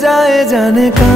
जाए जाने का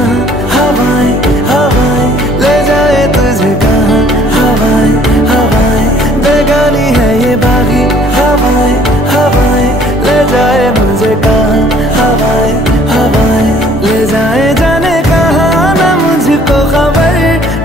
हवाएँ हवाएँ, ले जाए तुझे कहा? हवाएँ हवाएँ, बेगानी है ये बागी। हवाएँ हवाएँ, ले जाए मुझे कहा? हवाएँ हवाएँ, ले जाए जाने कहा? ना मुझको खबर,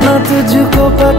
ना तुझको पता।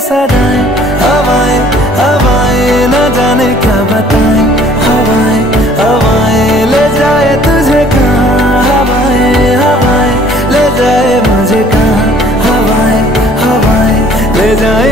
सदाएँ, हवाएँ हवाएँ, न जाने क्या बताएँ। हवाएँ हवाएँ, ले जाए तुझे कहाँ? हवाएँ हवाएँ, ले जाए मुझे कहाँ? हवाएँ हवाएँ, ले जाए